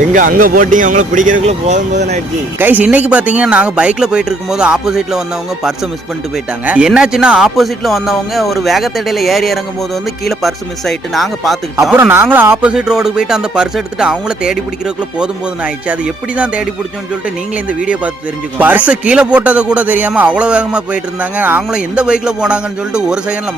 எங்க அங்க போட்டீங்க அவங்கள பிடிக்கிறதுக்குள்ள போதும் போதும் ஆயிடுச்சு. கைஸ் இன்னைக்கு பாத்தீங்கன்னா நாங்க பைக்ல போயிட்டு இருக்கும்போது ஆப்போசிட்ல வந்தவங்க பர்ஸை மிஸ் பண்ணிட்டு போயிட்டாங்க. என்னாச்சுன்னா ஆப்போசிட்ல வந்தவங்க ஒரு வேகத்தடையில ஏறி இறங்கும் போது வந்து கீழே பர்ஸ் மிஸ் ஆயிட்டு நாங்க பாத்துக்கிட்டோம். அப்புறம் நாங்களும் ஆப்போசிட் ரோடு போயிட்டு அந்த பர்ஸ் எடுத்துட்டு அவங்கள தேடி பிடிக்கிறதுக்குள்ள போதும் போதும் ஆயிடுச்சு. அது எப்படி தான் தேடி பிடிச்சோம்னு சொல்லிட்டு நீங்களே இந்த வீடியோ பார்த்து தெரிஞ்சுக்கோங்க. பர்ஸ் கீழே போட்டது கூட தெரியாம அவ்வளவு வேகமா போயிட்டு இருந்தாங்க நாங்களும் எந்த பைக்ல போனாங்கன்னு சொல்லிட்டு ஒரு செகண்ட்ல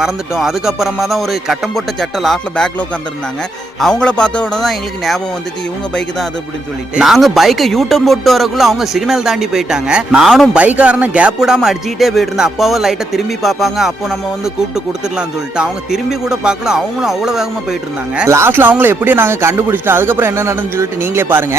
மறந்துட்டோம். அதுக்கப்புறமா தான் ஒரு கட்டம் போட்ட சட்டை லாஸ்ட்ல பேக்ல உட்காந்துருந்தாங்க அவங்கள பார்த்த உடனே தான் எங்களுக்கு ஞாபகம் வந்துச்சு. இவங்க பைக் தான் அது அப்படின்னு சொல்லிட்டு நாங்க பைக்கை யூட்டன் போட்டு வரக்குள்ள அவங்க சிக்னல் தாண்டி போயிட்டாங்க. நானும் பைக்காரனை கேப் விடாம அடிச்சுக்கிட்டே போயிட்டு இருந்தேன் அப்பாவும் லைட்டா திரும்பி பார்ப்பாங்க. அப்போ நம்ம வந்து கூப்பிட்டு கொடுத்துடலாம்னு சொல்லிட்டு அவங்க திரும்பி கூட பார்க்கல. அவங்களும் அவ்வளவு வேகமா போயிட்டு இருந்தாங்க லாஸ்ட்ல அவங்கள எப்படி நாங்க கண்டுபிடிச்சிட்டோம். அதுக்கப்புறம் என்ன நடந்துன்னு சொல்லிட்டு நீங்களே பாருங்க.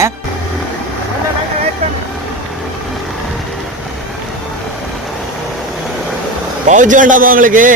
பவுச்சு வேண்டாமா உங்களுக்கு?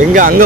எங்க அங்க